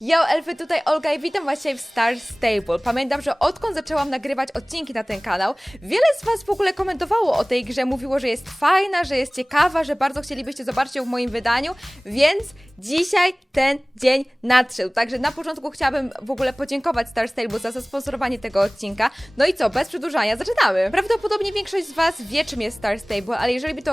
Yo, elfy, tutaj Olga i witam was dzisiaj w Star Stable. Pamiętam, że odkąd zaczęłam nagrywać odcinki na ten kanał, wiele z was w ogóle komentowało o tej grze, mówiło, że jest fajna, że jest ciekawa, że bardzo chcielibyście zobaczyć ją w moim wydaniu, więc dzisiaj ten dzień nadszedł. Także na początku chciałabym w ogóle podziękować Star Stable za zasponsorowanie tego odcinka. No i co, bez przedłużania, zaczynamy. Prawdopodobnie większość z was wie, czym jest Star Stable, ale jeżeli by to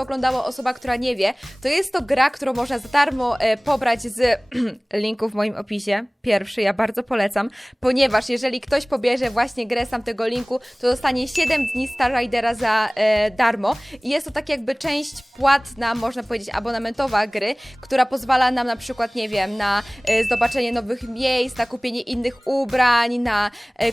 oglądała osoba, która nie wie, to jest to gra, którą można za darmo e, pobrać z linku w moim opisie. Pierwszy, ja bardzo polecam, ponieważ jeżeli ktoś pobierze właśnie grę z tamtego linku, to dostanie 7 dni Star Ridera za e, darmo i jest to tak jakby część płatna, można powiedzieć, abonamentowa gry, która pozwala nam na przykład, nie wiem, na e, zobaczenie nowych miejsc, na kupienie innych ubrań, na e,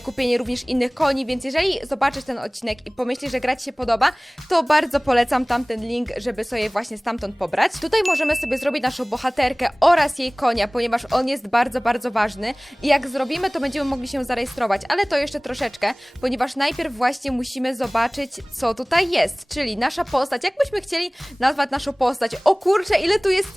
kupienie również innych koni, więc jeżeli zobaczysz ten odcinek i pomyślisz, że gra Ci się podoba, to bardzo polecam tamten link, żeby sobie właśnie stamtąd pobrać. Tutaj możemy sobie zrobić naszą bohaterkę oraz jej konia, ponieważ on jest bardzo, bardzo ważny i jak zrobimy, to będziemy mogli się zarejestrować, ale to jeszcze troszeczkę, ponieważ najpierw właśnie musimy zobaczyć, co tutaj jest, czyli nasza postać, jak byśmy chcieli nazwać naszą postać. O kurczę, ile tu jest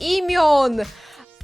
imion!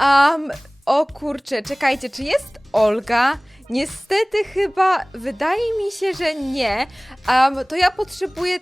Um, o kurczę, czekajcie, czy jest Olga? Niestety chyba, wydaje mi się, że nie. Um, to ja potrzebuję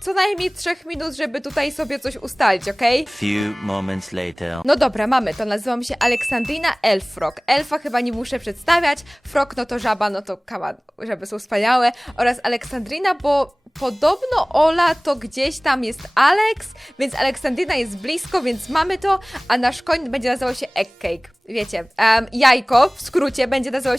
co najmniej trzech minut, żeby tutaj sobie coś ustalić, okej? Few moments later. No dobra, mamy to. Nazywam się Aleksandrina Elfrog. Elfa chyba nie muszę przedstawiać. Frog no to żaba, no to kama, żaby są wspaniałe. Oraz Aleksandrina, bo podobno Ola to gdzieś tam jest Alex, więc Aleksandrina jest blisko, więc mamy to, a nasz koń będzie nazywał się Egg Cake. Wiecie, jajko, w skrócie, będzie nazywał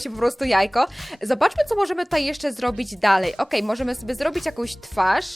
się po prostu jajko. Zobaczmy, co możemy tutaj jeszcze zrobić dalej. Okej, możemy sobie zrobić jakąś twarz.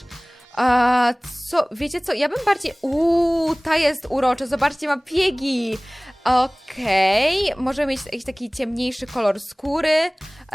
A co, wiecie co, ja bym bardziej, uuu, ta jest urocza, zobaczcie, ma piegi. Okej, możemy mieć jakiś taki ciemniejszy kolor skóry.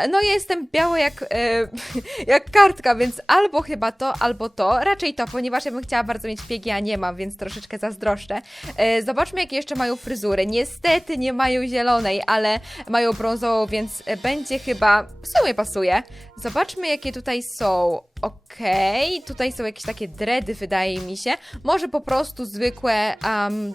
No ja jestem biała jak, e, jak kartka, więc albo chyba to, albo to. Raczej to, ponieważ ja bym chciała bardzo mieć piegi, a nie mam, więc troszeczkę zazdroszczę. E, zobaczmy, jakie jeszcze mają fryzury. Niestety nie mają zielonej, ale mają brązową, więc będzie chyba, w sumie pasuje. Zobaczmy, jakie tutaj są. Okej, tutaj są jakieś takie dredy, wydaje mi się. Może po prostu zwykłe,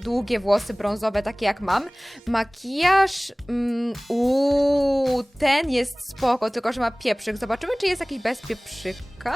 długie włosy brązowe, takie jak mam. Makijaż, mm, uuu, ten jest spoko, tylko że ma pieprzyk. Zobaczymy, czy jest jakiś bez pieprzyka.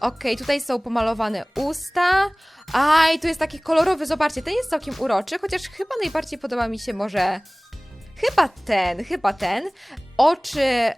Okej, tutaj są pomalowane usta. Aj, tu jest taki kolorowy, zobaczcie, ten jest całkiem uroczy, chociaż chyba najbardziej podoba mi się może... Chyba ten, chyba ten. Oczy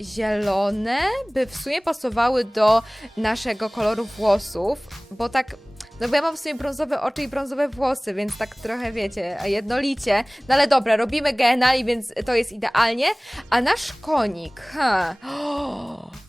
zielone by w sumie pasowały do naszego koloru włosów, bo tak. No bo ja mam w sumie brązowe oczy i brązowe włosy, więc tak trochę wiecie, jednolicie. No ale dobra, robimy genali, więc to jest idealnie. A nasz konik, ha.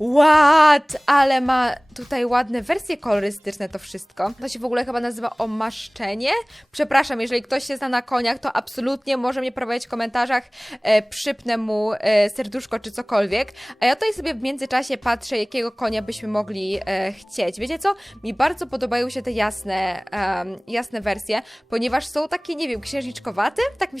What? Ale ma tutaj ładne wersje kolorystyczne to wszystko. To się w ogóle chyba nazywa omaszczenie. Przepraszam, jeżeli ktoś się zna na koniach, to absolutnie może mnie prowadzić w komentarzach, e, przypnę mu e, serduszko czy cokolwiek. A ja tutaj sobie w międzyczasie patrzę, jakiego konia byśmy mogli e, chcieć. Wiecie co? Mi bardzo podobają się te jasne, em, jasne wersje, ponieważ są takie, nie wiem, księżniczkowate? Tak mi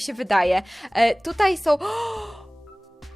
się wydaje. E, tutaj są...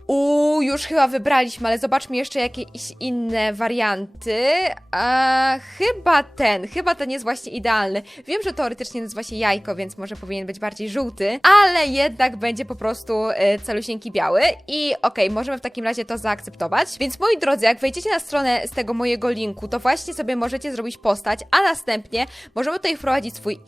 Uuu, już chyba wybraliśmy, ale zobaczmy jeszcze jakieś inne warianty. A, chyba ten, chyba ten jest właśnie idealny. Wiem, że teoretycznie nazywa się jajko, więc może powinien być bardziej żółty, ale jednak będzie po prostu e, calusieńki biały. I okej, możemy w takim razie to zaakceptować. Więc moi drodzy, jak wejdziecie na stronę z tego mojego linku, to właśnie sobie możecie zrobić postać, a następnie możemy tutaj wprowadzić swój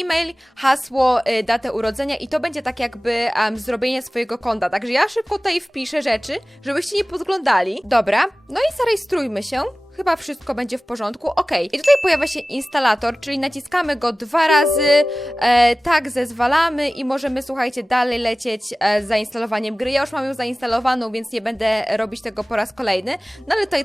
e-mail, hasło, e, datę urodzenia i to będzie tak jakby zrobienie swojego konta. Także ja szybko tutaj wpiszę rzeczy, żebyście nie podglądali. Dobra, no i zarejestrujmy się. Chyba wszystko będzie w porządku. Ok. I tutaj pojawia się instalator, czyli naciskamy go dwa razy, e, tak zezwalamy i możemy, słuchajcie, dalej lecieć e, z zainstalowaniem gry. Ja już mam ją zainstalowaną, więc nie będę robić tego po raz kolejny. No ale tutaj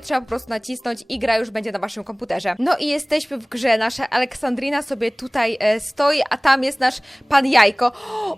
trzeba po prostu nacisnąć i gra już będzie na waszym komputerze. No i jesteśmy w grze. Nasza Aleksandrina sobie tutaj e, stoi, a tam jest nasz pan Jajko.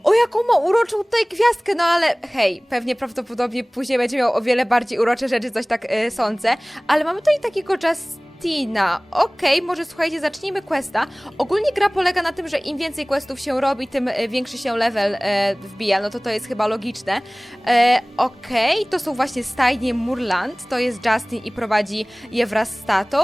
O, jaką ma uroczą tutaj gwiazdkę, no ale hej, pewnie prawdopodobnie później będzie miał o wiele bardziej urocze rzeczy, coś tak e, sądzę. Ale mamy tutaj takiego Justina. Okej, może słuchajcie, zacznijmy questa. Ogólnie gra polega na tym, że im więcej questów się robi, tym e, większy się level e, wbija. No to to jest chyba logiczne. E, Okej, to są właśnie stajnie Murland. To jest Justin i prowadzi je wraz z tatą.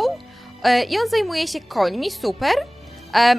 E, I on zajmuje się końmi, super.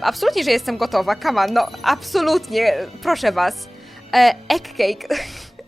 Absolutnie, że jestem gotowa, come on, no absolutnie, proszę was. E, egg cake.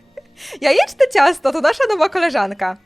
Jajeczne ciasto to nasza nowa koleżanka.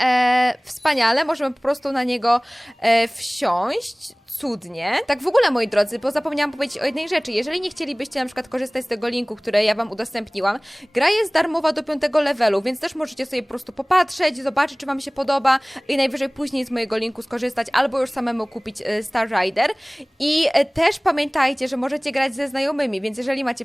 E, wspaniale, możemy po prostu na niego e, wsiąść. Cudnie. Tak w ogóle, moi drodzy, bo zapomniałam powiedzieć o jednej rzeczy. Jeżeli nie chcielibyście na przykład korzystać z tego linku, które ja Wam udostępniłam, gra jest darmowa do piątego levelu, więc też możecie sobie po prostu popatrzeć, zobaczyć, czy Wam się podoba i najwyżej później z mojego linku skorzystać, albo już samemu kupić e, Star Rider. I e, też pamiętajcie, że możecie grać ze znajomymi, więc jeżeli macie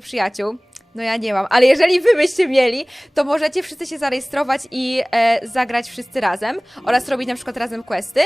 przyjaciół, no ja nie mam, ale jeżeli wy byście mieli, to możecie wszyscy się zarejestrować i e, zagrać wszyscy razem oraz robić na przykład razem questy.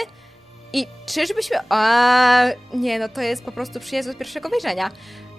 I czyżbyśmy... A, nie, no to jest po prostu przyjazd od pierwszego wejrzenia.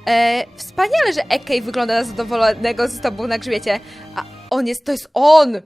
E, wspaniale, że Ekej wygląda na zadowolonego z tobą na grzbiecie. A on jest, to jest on!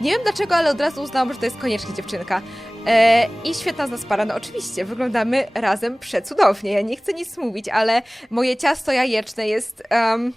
Nie wiem dlaczego, ale od razu uznałam, że to jest koniecznie dziewczynka. E, I świetna z nas para, no oczywiście, wyglądamy razem przecudownie. Ja nie chcę nic mówić, ale moje ciasto jajeczne jest... em,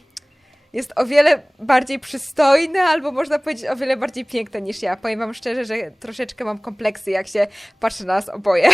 jest o wiele bardziej przystojny, albo można powiedzieć o wiele bardziej piękny niż ja. Powiem wam szczerze, że troszeczkę mam kompleksy, jak się patrzy na nas oboje.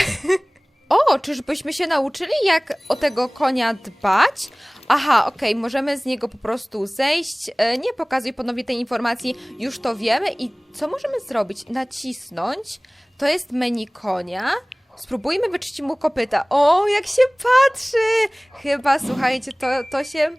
o, czyżbyśmy się nauczyli, jak o tego konia dbać? Aha, okej, możemy z niego po prostu zejść. E, nie pokazuj ponownie tej informacji, już to wiemy. I co możemy zrobić? Nacisnąć. To jest menu konia. Spróbujmy wyczyścić mu kopyta. O, jak się patrzy! Chyba, słuchajcie, to, to się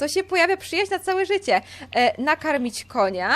to się pojawia przyjaźń na całe życie. E, nakarmić konia.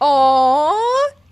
O,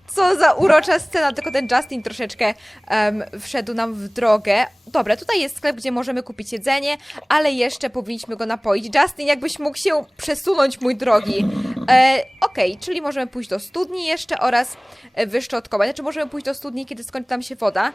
co za urocza scena, tylko ten Justin troszeczkę em, wszedł nam w drogę. Dobra, tutaj jest sklep, gdzie możemy kupić jedzenie, ale jeszcze powinniśmy go napoić. Justin, jakbyś mógł się przesunąć, mój drogi. E, Okej, czyli możemy pójść do studni jeszcze oraz e, wyszczotkować. Znaczy możemy pójść do studni, kiedy skończy nam się woda.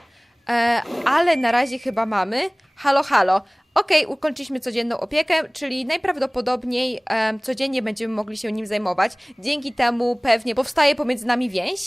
E, ale na razie chyba mamy. Halo, halo. Okej, ukończyliśmy codzienną opiekę, czyli najprawdopodobniej codziennie będziemy mogli się nim zajmować. Dzięki temu pewnie powstaje pomiędzy nami więź.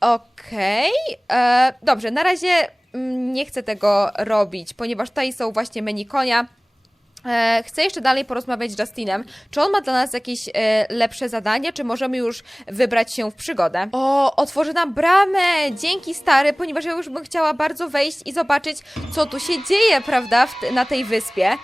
Okej, e, dobrze, na razie mm, nie chcę tego robić, ponieważ tutaj są właśnie menu konia. E, chcę jeszcze dalej porozmawiać z Justinem. Czy on ma dla nas jakieś e, lepsze zadanie, czy możemy już wybrać się w przygodę? O, otworzy nam bramę! Dzięki, stary, ponieważ ja już bym chciała bardzo wejść i zobaczyć, co tu się dzieje, prawda, na tej wyspie.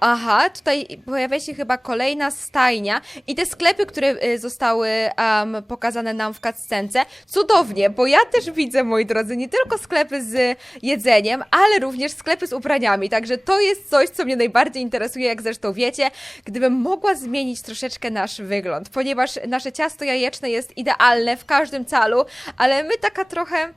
Aha, tutaj pojawia się chyba kolejna stajnia i te sklepy, które y, zostały em, pokazane nam w cutscence, cudownie, bo ja też widzę, moi drodzy, nie tylko sklepy z jedzeniem, ale również sklepy z ubraniami, także to jest coś, co mnie najbardziej interesuje, jak zresztą wiecie, gdybym mogła zmienić troszeczkę nasz wygląd, ponieważ nasze ciasto jajeczne jest idealne w każdym calu, ale my taka trochę...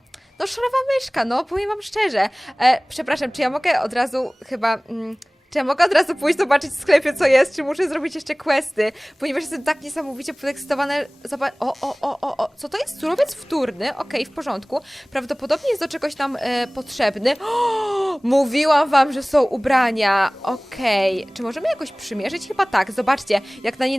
No szarawa myszka, no powiem wam szczerze. E, przepraszam, czy ja mogę od razu chyba... Mm, czy ja mogę od razu pójść zobaczyć w sklepie, co jest, czy muszę zrobić jeszcze questy? Ponieważ jestem tak niesamowicie podekscytowana. Zobacz. O, o, o, o, o. Co to jest? Surowiec wtórny. Okej, w porządku. Prawdopodobnie jest do czegoś tam e, potrzebny. O, mówiłam wam, że są ubrania. Okej. Czy możemy jakoś przymierzyć? Chyba tak. Zobaczcie, jak na nie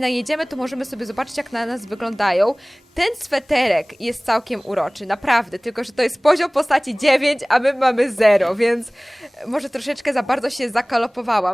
najedziemy, to możemy sobie zobaczyć, jak na nas wyglądają. Ten sweterek jest całkiem uroczy, naprawdę. Tylko, że to jest poziom postaci 9, a my mamy 0, więc może troszeczkę za bardzo się zakalopowałam.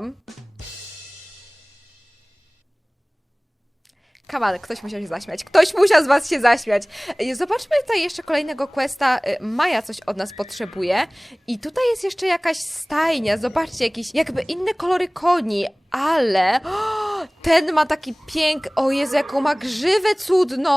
Kaman, ktoś musiał się zaśmiać. Ktoś musiał z was się zaśmiać. Y, Zobaczmy tutaj jeszcze kolejnego questa. Y, Maja coś od nas potrzebuje. I tutaj jest jeszcze jakaś stajnia. Zobaczcie, jakieś jakby inne kolory koni. Ale o, ten ma taki pięk. O Jezu, jaką ma grzywę cudną.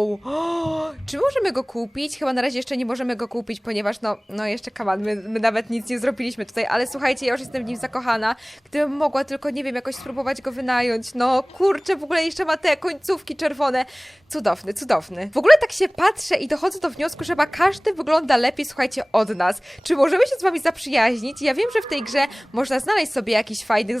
O, czy możemy go kupić? Chyba na razie jeszcze nie możemy go kupić, ponieważ no, no jeszcze kaman, my, my nawet nic nie zrobiliśmy tutaj, ale słuchajcie, ja już jestem w nim zakochana. Gdybym mogła tylko, nie wiem, jakoś spróbować go wynająć. No kurczę, w ogóle jeszcze ma te końcówki czerwone. Cudowny, cudowny. W ogóle tak się patrzę i dochodzę do wniosku, że chyba każdy wygląda lepiej, słuchajcie, od nas. Czy możemy się z wami zaprzyjaźnić? Ja wiem, że w tej grze można znaleźć sobie jakichś fajnych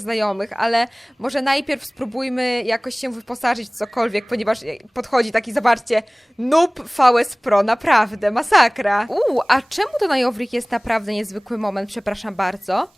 znajomych, ale może najpierw spróbujmy jakoś się wyposażyć w cokolwiek, ponieważ podchodzi taki, zobaczcie, noob VS Pro, naprawdę, masakra. Uuu, a czemu to na Jowrik jest naprawdę niezwykły moment, przepraszam bardzo?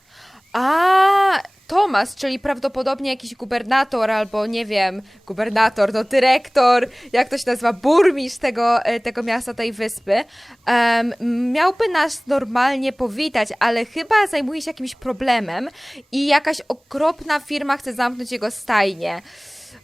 A, Tomas, czyli prawdopodobnie jakiś gubernator albo nie wiem, gubernator, no dyrektor, jak to się nazywa, burmistrz tego, e, tego miasta, tej wyspy, em, miałby nas normalnie powitać, ale chyba zajmuje się jakimś problemem i jakaś okropna firma chce zamknąć jego stajnię.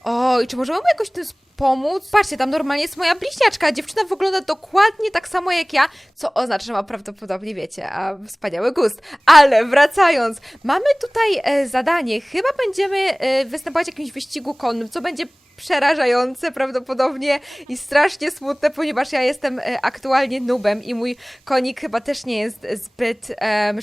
O, i czy możemy mu jakoś tym pomóc? Patrzcie, tam normalnie jest moja bliźniaczka. Dziewczyna wygląda dokładnie tak samo jak ja, co oznacza, że ma prawdopodobnie, wiecie, a wspaniały gust. Ale wracając, mamy tutaj e, zadanie. Chyba będziemy e, występować w jakimś wyścigu konnym, co będzie przerażające prawdopodobnie i strasznie smutne, ponieważ ja jestem e, aktualnie nubem i mój konik chyba też nie jest zbyt em,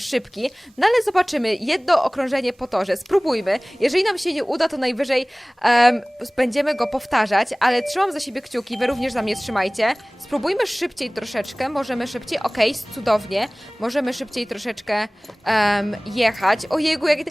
szybki. No ale zobaczymy. Jedno okrążenie po torze. Spróbujmy. Jeżeli nam się nie uda, to najwyżej em, będziemy go powtarzać, ale trzymam za siebie kciuki, wy również za mnie trzymajcie. Spróbujmy szybciej troszeczkę, możemy szybciej, okej, cudownie. Możemy szybciej troszeczkę em, jechać. Ojejku, jak...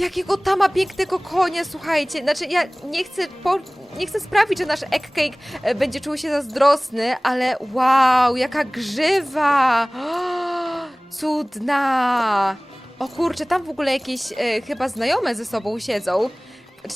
Jakiego tam pięknego konia, słuchajcie. Znaczy, ja nie chcę, po, nie chcę sprawić, że nasz egg cake e, będzie czuł się zazdrosny, ale wow, jaka grzywa! O, cudna! O kurczę, tam w ogóle jakieś e, chyba znajome ze sobą siedzą.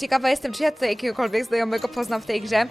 Ciekawa jestem, czy ja tutaj jakiegokolwiek znajomego poznam w tej grze.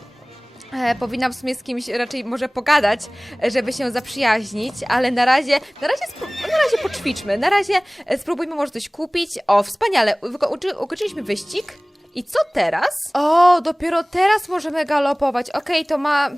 E, powinnam w sumie z kimś raczej może pogadać, e, żeby się zaprzyjaźnić, ale na razie, na razie, na razie poćwiczmy, na razie e, spróbujmy może coś kupić. O, wspaniale, ukończyliśmy wyścig. I co teraz? O, dopiero teraz możemy galopować. Okej, to ma...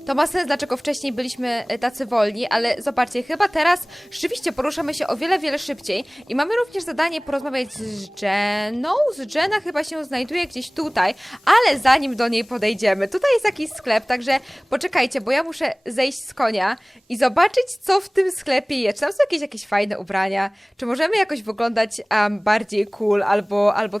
To ma sens, dlaczego wcześniej byliśmy e, tacy wolni, ale zobaczcie, chyba teraz rzeczywiście poruszamy się o wiele, wiele szybciej i mamy również zadanie porozmawiać z Jeną. Z Jena chyba się znajduje gdzieś tutaj, ale zanim do niej podejdziemy, tutaj jest jakiś sklep, także poczekajcie, bo ja muszę zejść z konia i zobaczyć, co w tym sklepie jest. Czy tam są jakieś, jakieś fajne ubrania? Czy możemy jakoś wyglądać em, bardziej cool albo, albo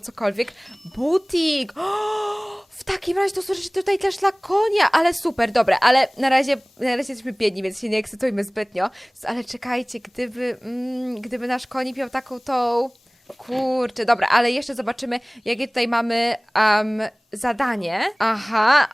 cokolwiek? Butik! O, w takim razie to są rzeczy tutaj też dla konia, ale super, dobra, ale na razie, na razie jesteśmy biedni, więc się nie ekscytujmy zbytnio. Ale czekajcie, gdyby, mm, gdyby nasz konik miał taką tą... Kurczę, dobra, ale jeszcze zobaczymy, jakie tutaj mamy um, zadanie. Aha,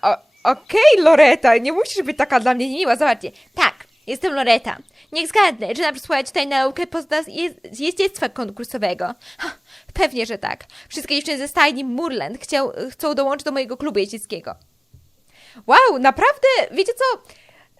okej, Loreta, nie musisz być taka dla mnie niemiła, zobaczcie. Tak, jestem Loreta. Niech zgadnę, czy przysłała tutaj naukę pozna je- jeździectwa konkursowego. Ha, pewnie, że tak. Wszystkie dziewczyny ze stajni Murland chciał, chcą dołączyć do mojego klubu jeździeckiego. Wow, naprawdę, wiecie co?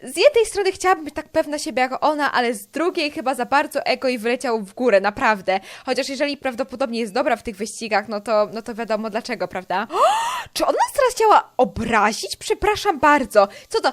Z jednej strony chciałabym być tak pewna siebie jak ona, ale z drugiej chyba za bardzo ego i wyleciał w górę, naprawdę. Chociaż jeżeli prawdopodobnie jest dobra w tych wyścigach, no to, no to wiadomo dlaczego, prawda? O, czy ona nas teraz chciała obrazić? Przepraszam bardzo. Co to? E,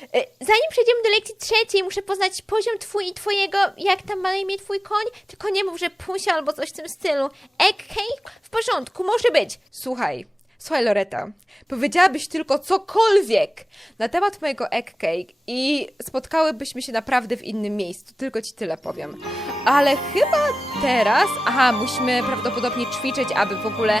Zanim przejdziemy do lekcji trzeciej, muszę poznać poziom twój i twojego, jak tam ma na imię twój koń? Tylko nie mów, że pusia albo coś w tym stylu. Egg cake? W porządku, może być. Słuchaj, Słuchaj, Loreta, powiedziałabyś tylko cokolwiek na temat mojego egg cake i spotkałybyśmy się naprawdę w innym miejscu, tylko ci tyle powiem. Ale chyba teraz, aha, musimy prawdopodobnie ćwiczyć, aby w ogóle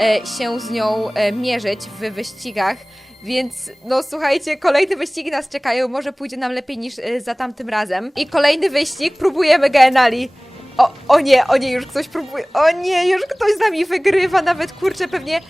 e, się z nią e, mierzyć w wyścigach. Więc, no słuchajcie, kolejne wyścigi nas czekają. Może pójdzie nam lepiej niż e, za tamtym razem. I kolejny wyścig, próbujemy Genali. O, o nie, o nie, już ktoś próbuje. O nie, już ktoś z nami wygrywa, nawet kurczę, pewnie.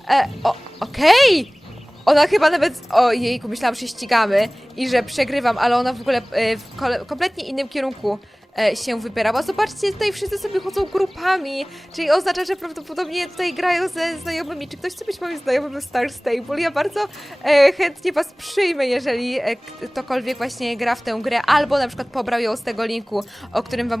E, o, okej! Ona chyba nawet. O jejku, myślałam, że ścigamy i że przegrywam, ale ona w ogóle e, w kole, kompletnie innym kierunku e, się wybierała. Zobaczcie, tutaj wszyscy sobie chodzą grupami, czyli oznacza, że prawdopodobnie tutaj grają ze znajomymi. Czy ktoś chce być moim znajomym w Star Stable? Ja bardzo e, chętnie was przyjmę, jeżeli e, ktokolwiek właśnie gra w tę grę, albo na przykład pobrał ją z tego linku, o którym wam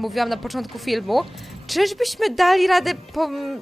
mówiłam na początku filmu. Czyżbyśmy dali radę pom-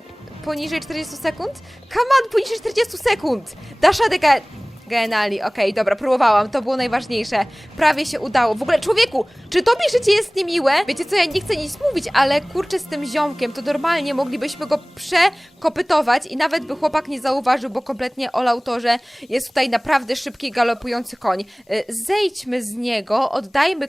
poniżej 40 sekund? Come on, poniżej 40 sekund! Dasz radę, Ge- Genali, okej, dobra, próbowałam, to było najważniejsze. Prawie się udało. W ogóle, człowieku, czy tobie życie jest niemiłe? Wiecie co, ja nie chcę nic mówić, ale kurczę z tym ziomkiem, to normalnie moglibyśmy go przekopytować i nawet by chłopak nie zauważył, bo kompletnie olał to, że jest tutaj naprawdę szybki, galopujący koń. Y, Zejdźmy z niego, oddajmy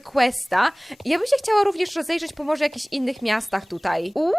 questa. Ja bym się chciała również rozejrzeć po może jakichś innych miastach tutaj. Uuu,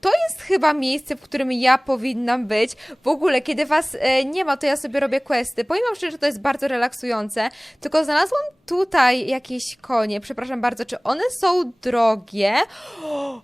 to jest chyba miejsce, w którym ja powinnam być. W ogóle, kiedy was e, nie ma, to ja sobie robię questy. Powiem wam szczerze, że to jest bardzo relaksujące. Tylko znalazłam tutaj jakieś konie. Przepraszam bardzo, czy one są drogie?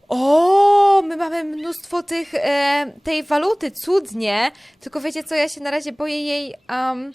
O, my mamy mnóstwo tych, e, tej waluty, cudnie. Tylko wiecie co, ja się na razie boję jej... Um,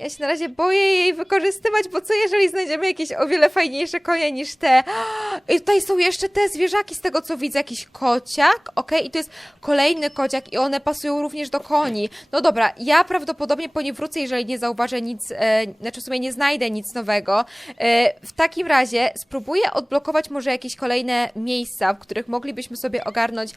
ja się na razie boję jej wykorzystywać, bo co jeżeli znajdziemy jakieś o wiele fajniejsze konie niż te? I tutaj są jeszcze te zwierzaki, z tego co widzę, jakiś kociak, okej, i to jest kolejny kociak i one pasują również do koni. No dobra, ja prawdopodobnie po nie wrócę, jeżeli nie zauważę nic, e, znaczy w sumie nie znajdę nic nowego. E, w takim razie spróbuję odblokować może jakieś kolejne miejsca, w których moglibyśmy sobie ogarnąć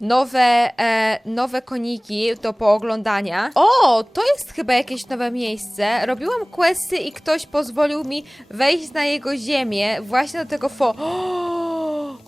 nowe, e, nowe koniki do pooglądania. O, to jest chyba jakieś nowe miejsce. Robiłam questy i ktoś pozwolił mi wejść na jego ziemię, właśnie do tego fo...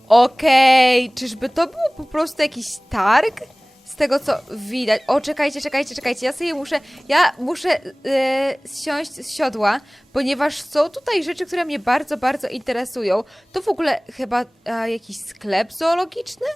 Okej, czyżby to był po prostu jakiś targ? z tego co widać. O, czekajcie, czekajcie, czekajcie. Ja sobie muszę, ja muszę e, zsiąść z siodła, ponieważ są tutaj rzeczy, które mnie bardzo, bardzo interesują. To w ogóle chyba jakiś sklep zoologiczny?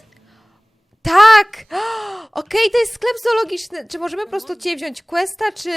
Tak! Okej, to jest sklep zoologiczny. Czy możemy po prostu ciebie wziąć questa, czy,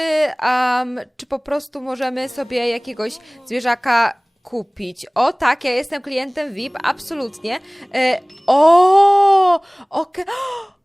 um, czy po prostu możemy sobie jakiegoś zwierzaka kupić? O tak, ja jestem klientem VIP, absolutnie. E, o, okej.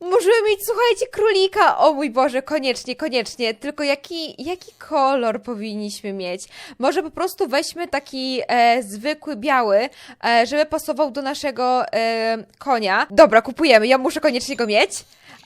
Możemy mieć, słuchajcie, królika! O mój Boże, koniecznie, koniecznie. Tylko jaki, jaki kolor powinniśmy mieć? Może po prostu weźmy taki e, zwykły biały, e, żeby pasował do naszego e, konia. Dobra, kupujemy, ja muszę koniecznie go mieć.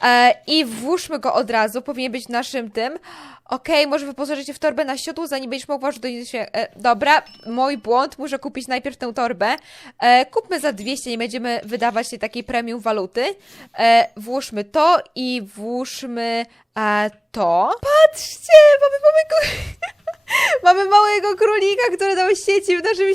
E, I włóżmy go od razu, powinien być naszym tym. Okej, może wyposażyć się w torbę na siodło, zanim będziesz mógł włożyć do się. E, dobra, mój błąd, muszę kupić najpierw tę torbę. E, kupmy za 200, nie będziemy wydawać tej takiej premium waluty. E, włóżmy to i włóżmy e, to. Patrzcie, mamy małego... mamy małego królika, który nam siedzi w naszym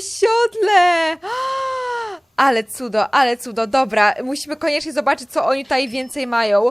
siodle. Ale cudo, ale cudo. Dobra, musimy koniecznie zobaczyć, co oni tutaj więcej mają.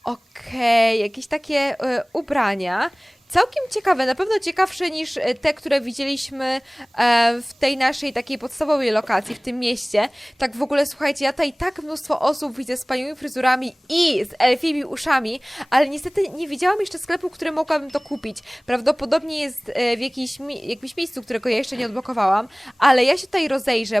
Okej, jakieś takie e, ubrania. Całkiem ciekawe, na pewno ciekawsze niż e, te, które widzieliśmy e, w tej naszej takiej podstawowej lokacji, w tym mieście. Tak w ogóle, słuchajcie, ja tutaj tak mnóstwo osób widzę z wspaniałymi fryzurami i z elfimi uszami, ale niestety nie widziałam jeszcze sklepu, w którym mogłabym to kupić. Prawdopodobnie jest e, w jakiejś, mi- jakimś miejscu, którego ja jeszcze nie odblokowałam, ale ja się tutaj rozejrzę,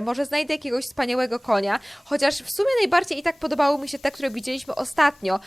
może znajdę jakiegoś wspaniałego konia, chociaż w sumie najbardziej i tak podobały mi się te, które widzieliśmy ostatnio.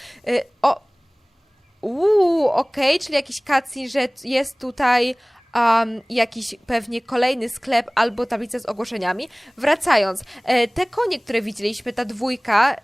O, Uuu, okej, czyli jakiś cutscene, że jest tutaj um, jakiś pewnie kolejny sklep albo tablica z ogłoszeniami. Wracając, e, te konie, które widzieliśmy, ta dwójka, e,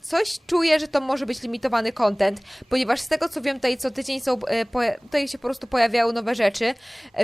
coś czuję, że to może być limitowany content, ponieważ z tego co wiem, tutaj co tydzień są, e, tutaj się po prostu pojawiają nowe rzeczy,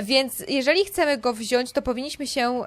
więc jeżeli chcemy go wziąć, to powinniśmy się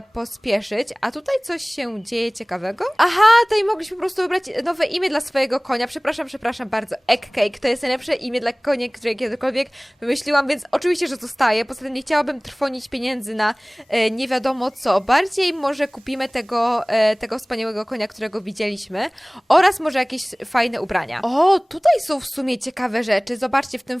pospieszyć, a tutaj coś się dzieje ciekawego. Aha, tutaj mogliśmy po prostu wybrać nowe imię dla swojego konia, przepraszam, przepraszam bardzo, Egg Cake, to jest najlepsze imię dla konia, które kiedykolwiek wymyśliłam, więc oczywiście, że zostaje, poza tym nie chciałabym trwonić pieniędzy na e, nie wiadomo co, bardziej może kupimy tego, e, tego wspaniałego konia, którego widzieliśmy, oraz może jakieś fajne ubrania. O, tutaj są w sumie ciekawe rzeczy, zobaczcie, w tym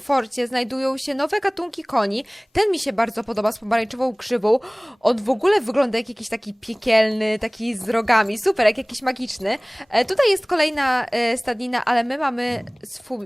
forcie znajdują się nowe gatunki koni, ten mi się bardzo podoba, z pomarańczową grzywą, on w ogóle wygląda jak jakiś taki piekielny, taki z rogami, super, jak jakiś magiczny. E, tutaj jest kolejna e, stadnina, ale my mamy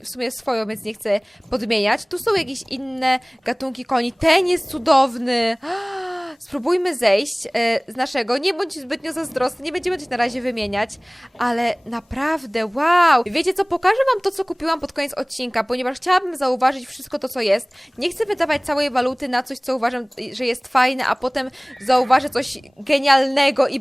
w sumie swoją, więc nie chcę podmieniać. Tu są jakieś inne gatunki koni, ten jest cudowny! Spróbujmy zejść e, z naszego. Nie bądź zbytnio zazdrosny, nie będziemy tych na razie wymieniać, ale naprawdę, wow! Wiecie co, pokażę wam to, co kupiłam pod koniec odcinka, ponieważ chciałabym zauważyć wszystko to, co jest. Nie chcę wydawać całej waluty na coś, co uważam, że jest fajne, a potem zauważę coś genialnego i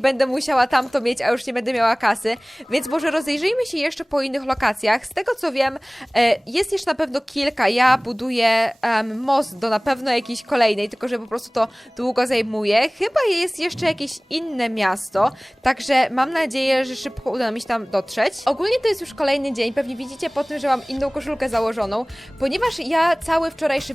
będę musiała tamto mieć, a już nie będę miała kasy. Więc może rozejrzyjmy się jeszcze po innych lokacjach. Z tego, co wiem, e, jest jeszcze na pewno kilka. Ja buduję em, most do na pewno jakiejś kolejnej, tylko że po prostu to długo zajmuje. Chyba jest jeszcze jakieś inne miasto, także mam nadzieję, że szybko uda mi się tam dotrzeć. Ogólnie to jest już kolejny dzień, pewnie widzicie po tym, że mam inną koszulkę założoną, ponieważ ja cały wczorajszy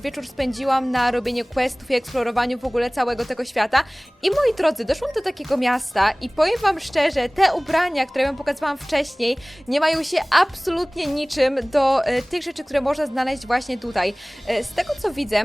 wieczór spędziłam na robieniu questów i eksplorowaniu w ogóle całego tego świata. I moi drodzy, doszłam do takiego miasta i powiem wam szczerze, te ubrania, które wam pokazywałam wcześniej, nie mają się absolutnie niczym do e, tych rzeczy, które można znaleźć właśnie tutaj. E, z tego co widzę,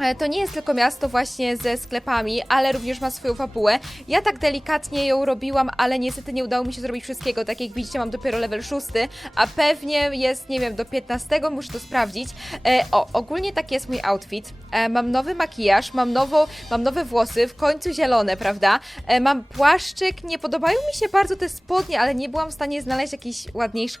To nie jest tylko miasto właśnie ze sklepami, ale również ma swoją fabułę. Ja tak delikatnie ją robiłam, ale niestety nie udało mi się zrobić wszystkiego. Tak jak widzicie, mam dopiero level 6, a pewnie jest, nie wiem, do 15, muszę to sprawdzić. E, o, ogólnie tak jest mój outfit. E, mam nowy makijaż, mam, nowo, mam nowe włosy, w końcu zielone, prawda? E, mam płaszczyk, nie podobają mi się bardzo te spodnie, ale nie byłam w stanie znaleźć jakichś ładniejszych,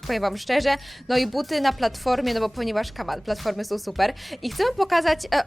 powiem wam szczerze. No i buty na platformie, no bo ponieważ, kamal, platformy są super. I chcę wam pokazać... E,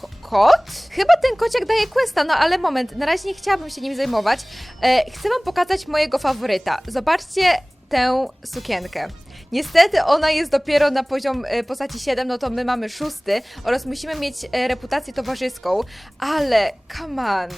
Ko- kot? Chyba ten kociak daje questa, no ale moment, na razie nie chciałabym się nim zajmować. E, chcę wam pokazać mojego faworyta. Zobaczcie tę sukienkę. Niestety ona jest dopiero na poziom e, postaci 7, no to my mamy szósty oraz musimy mieć e, reputację towarzyską, ale come on.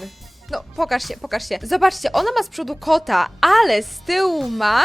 No, pokaż się, pokaż się. Zobaczcie, ona ma z przodu kota, ale z tyłu ma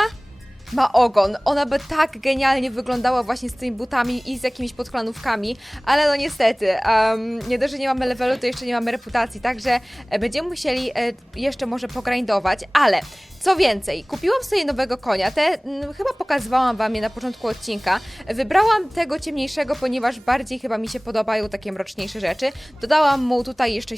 ma ogon. Ona by tak genialnie wyglądała właśnie z tymi butami i z jakimiś podklanówkami, ale no niestety, um, nie dość, że nie mamy levelu, to jeszcze nie mamy reputacji, także będziemy musieli e, jeszcze może pogrindować, ale co więcej, kupiłam sobie nowego konia, te mm, chyba pokazywałam wam je na początku odcinka. Wybrałam tego ciemniejszego, ponieważ bardziej chyba mi się podobają takie mroczniejsze rzeczy. Dodałam mu tutaj jeszcze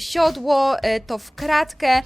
siodło, e, to w kratkę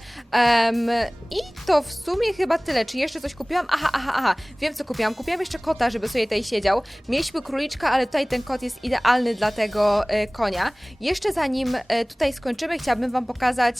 i to w sumie chyba tyle. Czy jeszcze coś kupiłam? Aha, aha, aha, wiem co kupiłam. Kupiłam jeszcze kota, żeby sobie tutaj siedział. Mieliśmy króliczka, ale tutaj ten kot jest idealny dla tego e, konia. Jeszcze zanim e, tutaj skończymy, chciałabym wam pokazać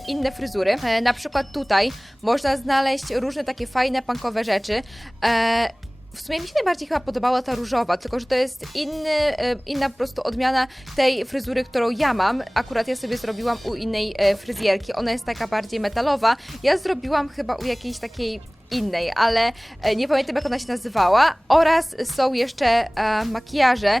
inne fryzury. Na przykład tutaj można znaleźć różne takie fajne, punkowe rzeczy. E, w sumie mi się najbardziej chyba podobała ta różowa, tylko że to jest inny, e, inna po prostu odmiana tej fryzury, którą ja mam. Akurat ja sobie zrobiłam u innej e, fryzjerki. Ona jest taka bardziej metalowa. Ja zrobiłam chyba u jakiejś takiej innej, ale e, nie pamiętam jak ona się nazywała. Oraz są jeszcze e, makijaże.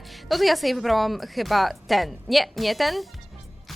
No to ja sobie wybrałam chyba ten. Nie, nie ten.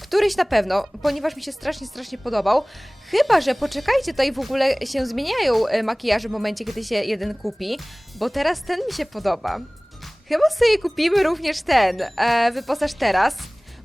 Któryś na pewno, ponieważ mi się strasznie, strasznie podobał. Chyba, że poczekajcie, tutaj w ogóle się zmieniają e, makijaże w momencie, kiedy się jeden kupi, bo teraz ten mi się podoba. Chyba sobie kupimy również ten, e, wyposaż teraz,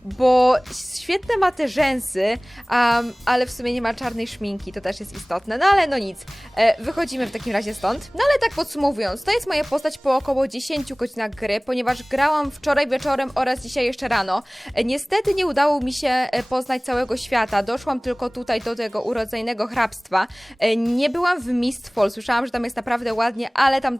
bo świetne ma te rzęsy, um, ale w sumie nie ma czarnej szminki, to też jest istotne, no ale no nic, e, wychodzimy w takim razie stąd. No ale tak podsumowując, to jest moja postać po około 10 godzinach gry, ponieważ grałam wczoraj wieczorem oraz dzisiaj jeszcze rano. E, niestety nie udało mi się e, poznać całego świata, doszłam tylko tutaj do tego urodzajnego hrabstwa. E, nie byłam w Mistfall, słyszałam, że tam jest naprawdę ładnie, ale tam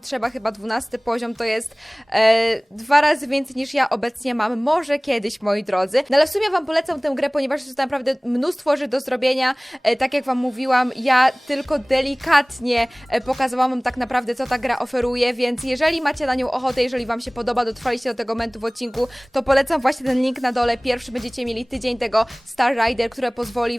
trzeba chyba 12 poziom, to jest e, dwa razy więcej niż ja obecnie mam, może kiedyś, moi drodzy. No ale w sumie Wam polecam tę grę, ponieważ jest naprawdę mnóstwo rzeczy do zrobienia. E, tak jak Wam mówiłam, ja tylko delikatnie e, pokazałam Wam tak naprawdę, co ta gra oferuje, więc jeżeli macie na nią ochotę, jeżeli Wam się podoba, dotrwaliście do tego momentu w odcinku, to polecam właśnie ten link na dole. Pierwszy będziecie mieli tydzień tego Star Rider, które pozwoli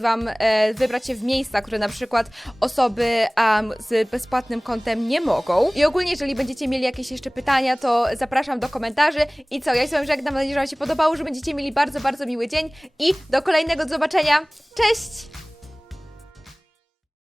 Wam e, wybrać się w miejsca, które na przykład osoby am, z bezpłatnym kontem nie mogą. I ogólnie, jeżeli będziecie mieli jakieś jeszcze pytania, to zapraszam do komentarzy. I co, ja się z Wami żegnam, mam nadzieję, że Wam się podobało, że będziecie mieli bardzo, bardzo miły dzień i do kolejnego zobaczenia. Cześć!